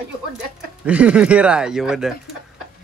Ini rayu udah. Nini Rayu udah.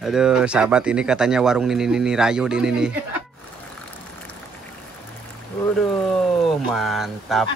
Aduh, sahabat ini katanya warung Nini Nini Rayu di ini nih. Waduh, mantap.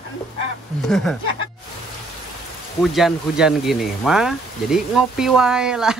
Hujan-hujan gini mah, jadi ngopi wae lah.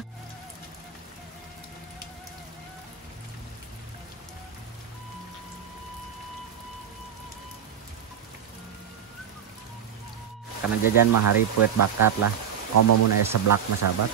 Karena jajan mah hari puet bakat lah. Komo mun aya seblak mah sahabat.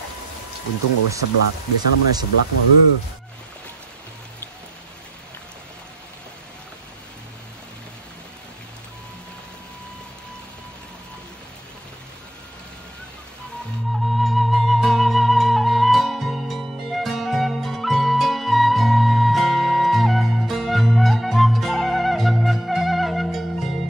Untung gak seblak. Biasanya mun aya seblak mah heuh.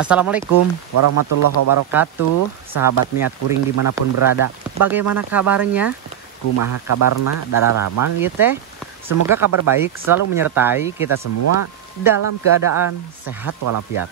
Assalamualaikum warahmatullahi wabarakatuh. Sahabat niat kuring di mana pun berada Bagaimana kabarnya? Kumaha kabarna Dara Ramang gitu teh? Semoga kabar baik selalu menyertai kita semua Dalam keadaan sehat walafiat.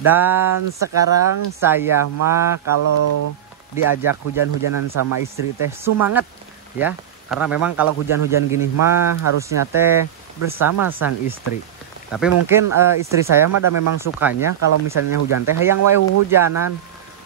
Dan sekarang saya mah kalau diajak hujan-hujanan sama istri teh Semangat ya. Karena memang kalau hujan-hujan gini mah harusnya teh bersama sang istri tapi mungkin eh, istri saya mah ada memang sukanya kalau misalnya hujan teh hayang wae hujanan.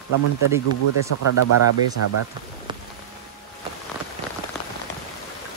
Lamun tadi gugu teh sok rada barabe sahabat.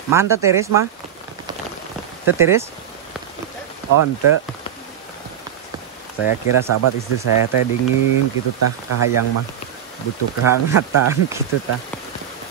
Mantep tiris mah. Teu tiris? Oh ente. Saya kira sahabat istri saya teh dingin gitu tah kahayang mah. Butuh kehangatan gitu tah.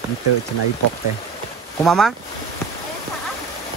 Ente cenah ipok teh. Kumama?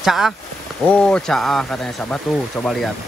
Caah. Oh, caah katanya sahabat tuh. Coba lihat.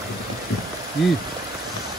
Ih.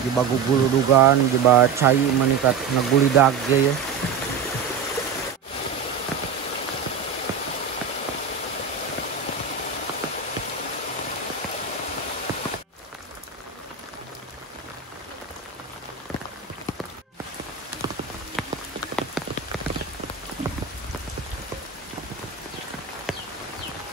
Jiba guguludugan, jiba cai meningkat ngaguli dage ya.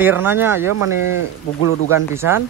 Petirnanya ya mani guguludugan pisan.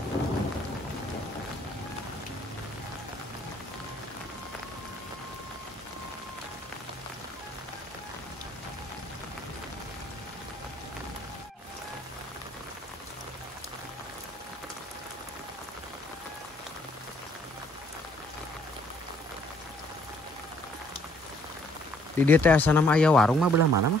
Di dia teh asana mah aya warung mah belah mana mah?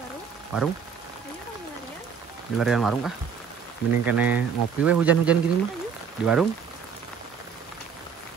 Warung? Warung? Larian. Di larian warung kah? Mending kene ngopi we hujan-hujan gini mah. Di warung?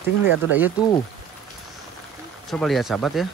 Tinggal lihat udah iya tuh. Coba lihat sahabat ya.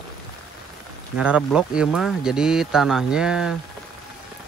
Ngarara blok iya mah. Jadi tanahnya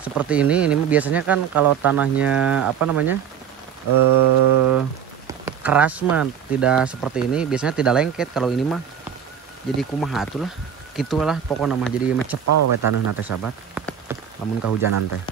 seperti ini. Ini mah biasanya kan kalau tanahnya apa namanya? Eh keras mah tidak seperti ini. Biasanya tidak lengket kalau ini mah. Jadi kumaha atuh lah. Gitulah pokoknya mah jadi mecepal we tanah nate sahabat. Lamun kahujanan teh.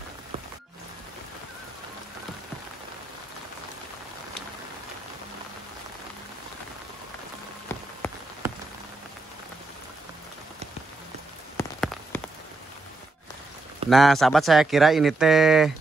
Nah, sahabat saya kira ini teh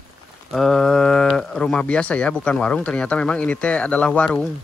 eh rumah biasa ya, bukan warung. Ternyata memang ini teh adalah warung.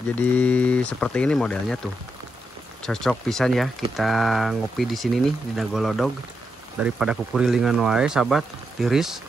Jadi seperti ini modelnya tuh. Cocok pisan ya kita ngopi di sini nih di Dagolodog daripada kukurilingan wae sahabat tiris.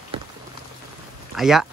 Aya,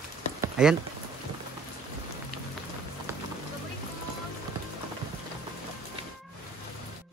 ayan.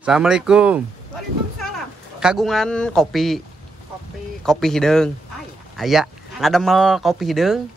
Assalamualaikum. Waalaikumsalam. Kagungan kopi, Kopi kopi hideung. ayah. Aya, ngademel kopi hideung.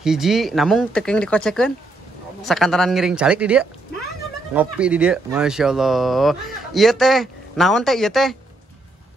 Hiji namung tekeng dikocekeun. Sakantaran ngiring calik di dia. Ngopi di dia. Masya Allah. Iya teh. Naon teh iya teh?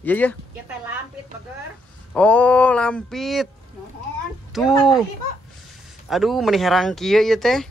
Iya iya. Ya teh lampit bager. Oh, lampit. Mohon. Tuh. Ya, Aduh, meni herang kieu ieu teh.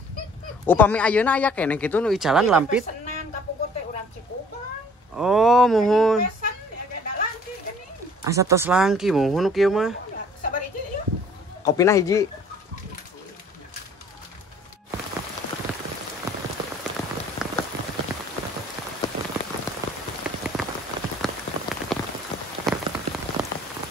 Upami ayeuna aya keneh kitu nu lampit. Teh urang Cikupang. Oh. Pesan ya lampit. Asa tos langki nu kieu mah. Yuk. Kopina hiji.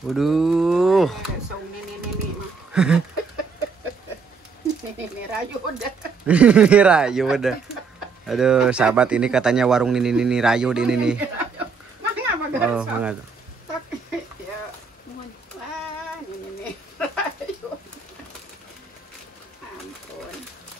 Waduh. Eh, Saung nini-nini mah. Nini rayu udah. Ini rayu udah. Aduh, sahabat ini katanya warung ini ini rayu di ini nih. Oh. Sok. Ya. Mohon. Wah, nini rayu. Ampun.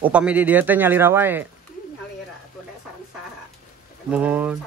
Upami di dia teh nyalira wae. Nyalira tuh da sareng saha. Mohon.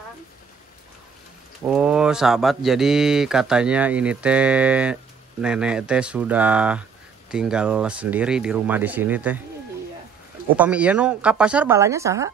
Oh, sahabat, jadi katanya ini teh nenek teh sudah tinggal sendiri di rumah di sini teh. Iya. Upami ieu nu ka pasar balanya saha?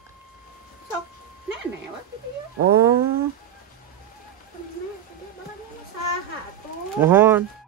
Sok. Nenek waktu itu ya. Oh, mohon. Ah.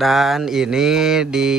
Dan ini di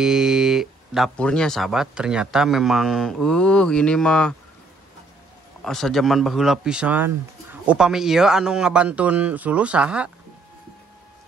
dapurnya sahabat ternyata memang uh ini mah asa zaman baheula pisan. Upami ieu anu ngabantun suluh saha?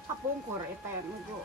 Apungkur eta nuju.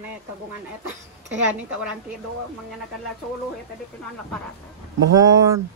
Ne kagungan eta. Kaya ni ka urang kido mangyanakan la suluh eta di pinuan la parasa. Mohon.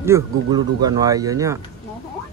Yuh, guguludugan wae ieu nya. mohon.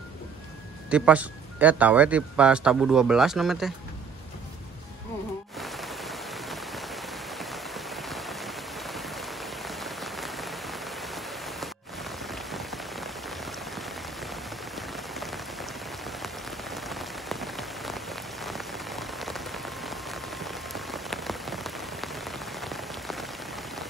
Tipas eta we tipas tabu 12 namanya teh.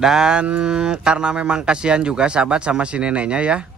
Dan karena memang kasihan juga sahabat sama si neneknya ya.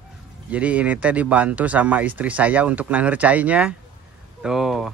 Jadi ini teh dibantu sama istri saya untuk nangercainya. Tuh.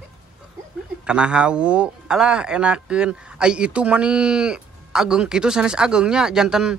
Karena hawu, alah enakeun. Ai itu mani ageng kitu sanes agengnya jantan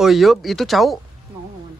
Oh iya, itu cau. Mohon.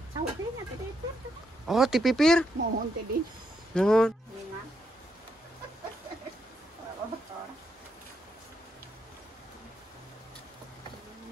Oh, ti pipir. Mohon tadi. Ningan.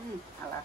Hmm, alah.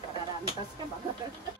Pada rantas ka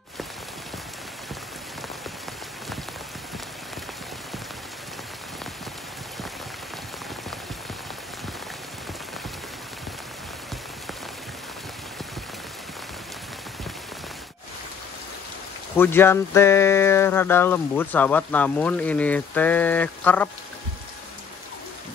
Hujan teh rada lembut sahabat namun ini teh kerep.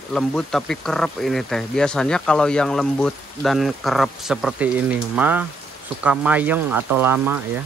Lembut tapi kerep ini teh. Biasanya kalau yang lembut dan kerep seperti ini mah suka mayeng atau lama ya.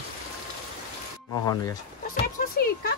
Mohon ya. Siap sasika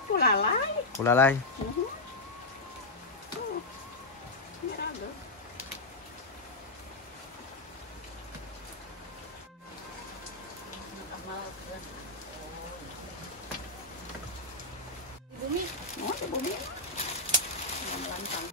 oh di bumi.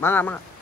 Yang lantang. Mangga, mangga.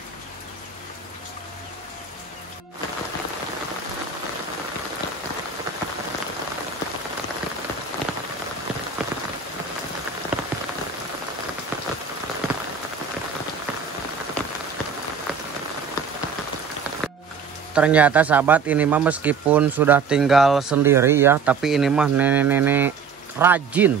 Ternyata sahabat ini mah meskipun sudah tinggal sendiri ya, tapi ini mah nenek-nenek rajin.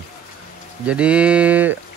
Jadi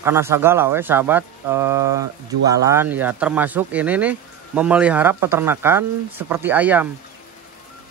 karena segala we sahabat eh, jualan ya termasuk ini nih memelihara peternakan seperti ayam.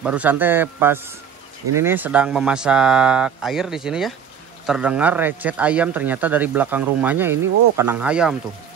Baru santai pas ini nih sedang memasak air di sini ya. Terdengar recet ayam ternyata dari belakang rumahnya ini oh kanang ayam tuh.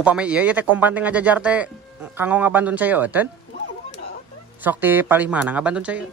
Upami iya ieu teh kompanting ngajajar teh kanggo ngabantun saya euteun. Sok ti palih mana ngabantun saya?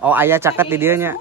Oh ayah caket di dieu nya.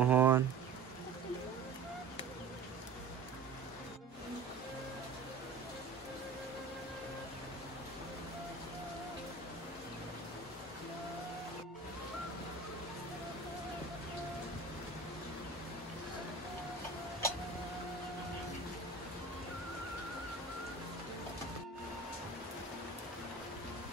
Mohon.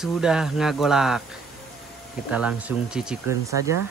Sudah ngagolak. Kita langsung cicikeun saja.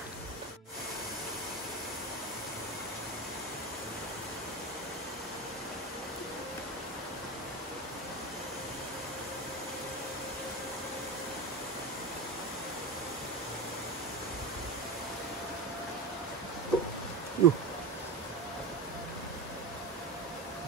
Uh.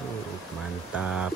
Uh, mantap.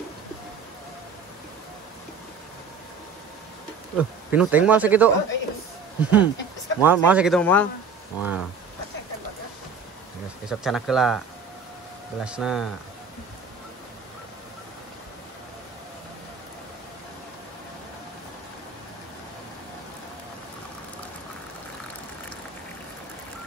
Eh, pinuteng mal segitu. mal mal segitu mal. Mal. Besok cana kela. Gelasna.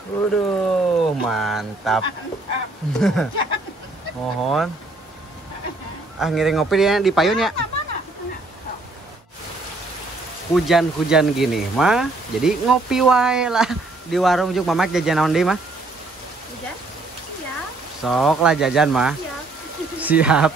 Waduh, mantap. Mohon. Ah, ngiring ngopi dia di payun ya. Hujan-hujan gini mah, jadi ngopi wae lah di warung juk mamak jajan naon deui mah. Hujan? Iya. Sok lah jajan mah. Iya. Siap.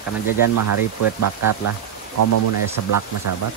Karena jajan mah hari puet bakat lah. Komo mun aya seblak mah sahabat.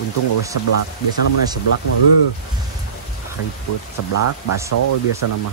Untung gak seblak. Biasanya mun aya seblak mah heuh. Ribut seblak, baso biasa nama.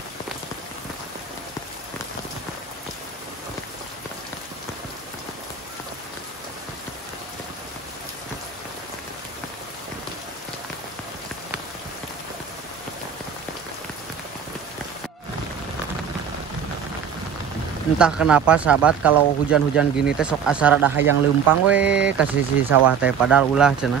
Entah kenapa sahabat kalau hujan-hujan gini teh sok asara dah yang lempang we kasih si sawah teh padahal ulah cenah.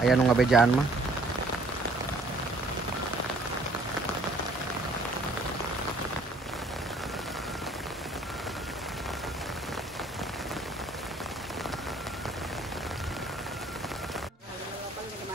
Aya nu ngabejaan mah.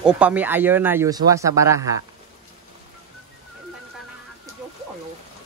Upami ayeuna Yuswa sabaraha? Kan kana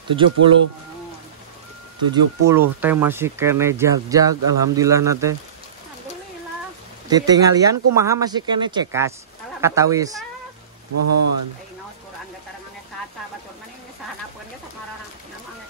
70. 70 70 teh masih kene jag-jag alhamdulillah na teh. Titingalian kumaha masih kene cekas? Katawis. Mohon.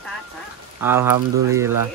Kata. alhamdulillah.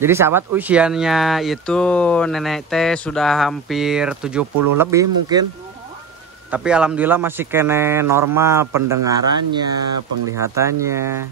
Jadi sahabat usianya itu nenek teh sudah hampir 70 lebih mungkin. Tapi alhamdulillah masih kene normal pendengarannya penglihatannya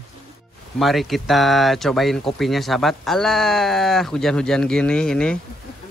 mari kita cobain kopinya sahabat alah hujan-hujan gini ini.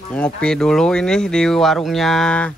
Ngopi dulu ini di warungnya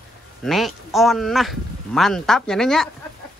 neon nah mantap ya nenya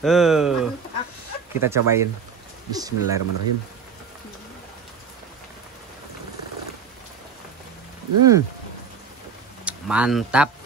eh kita cobain. Bismillahirrahmanirrahim. Hmm. Mantap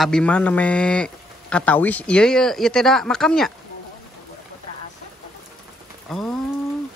Abi mah name katawis. Iya iya iya tidak makamnya. Oh.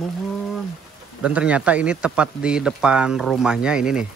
Mohon. Dan ternyata ini tepat di depan rumahnya ini nih.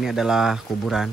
Ini adalah kuburan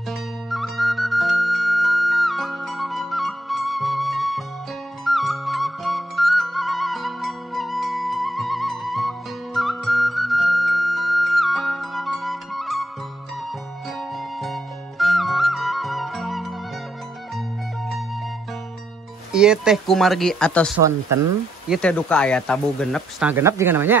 Iya teh kumargi atau sonten Iya teh duka ayat tabu genep setengah genep juga namanya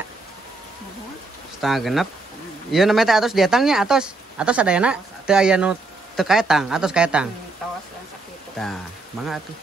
setengah genep Iya namanya teh atos diatangnya atos atos ada yana teh aya nu kaetang kaetang Mitos yang sakitu. Tah, mangga atuh.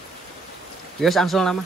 Wios angsul nama.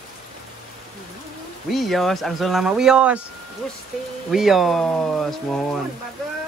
Wios angsul nama Wios. Gusti. Wios mohon. Bager.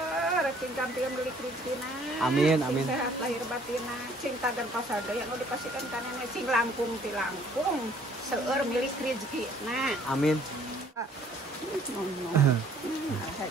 Amin, amin. Sehat lahir batina, cinta dan pasada yang dipasikan kanene sing langkung ti langkung. Seueur milik rezeki. Nah, Amin.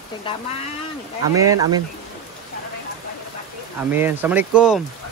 cing damang. Amin, amin. Amin. Assalamualaikum.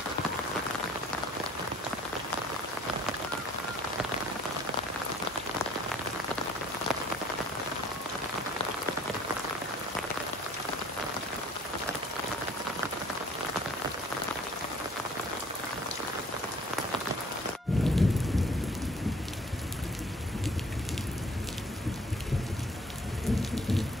Amen.